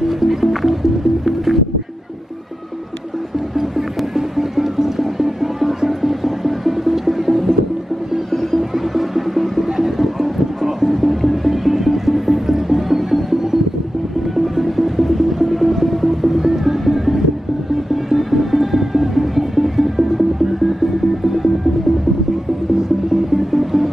どうぞ。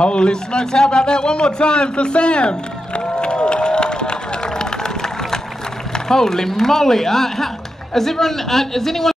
Holy smokes, how about that one more time for Sam? Holy moly, uh, how, has everyone, uh, has anyone